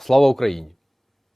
Слава Україні!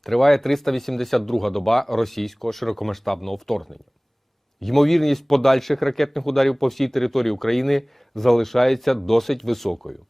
Триває 382 доба російського широкомасштабного вторгнення. Ймовірність подальших ракетних ударів по всій території України залишається досить високою.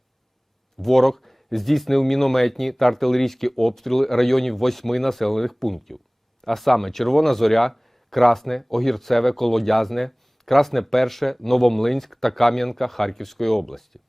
Ворог здійснив мінометні та артилерійські обстріли районів восьми населених пунктів, а саме Червона Зоря, Красне, Огірцеве, Колодязне, Красне Перше, Новомлинськ та Кам'янка Харківської області.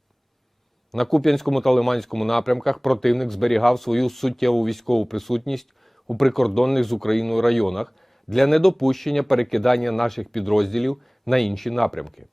На Куп'янському та Лиманському напрямках противник зберігав свою суттєву військову присутність у прикордонних з Україною районах для недопущення перекидання наших підрозділів на інші напрямки.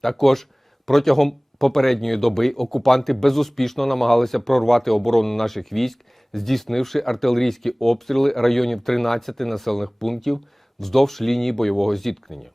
Також протягом попередньої доби окупанти безуспішно намагалися прорвати оборону наших військ, здійснивши артилерійські обстріли районів 13 населених пунктів вздовж лінії бойового зіткнення.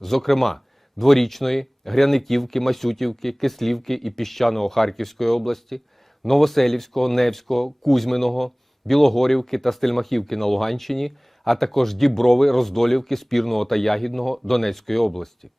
Зокрема, Дворічної, Гряниківки, Масютівки, Кислівки і Піщаного Харківської області, Новоселівського, Невського, Кузьминого, Білогорівки та Стельмахівки на Луганщині, а також Діброви, Роздолівки, Спірного та Ягідного Донецької області.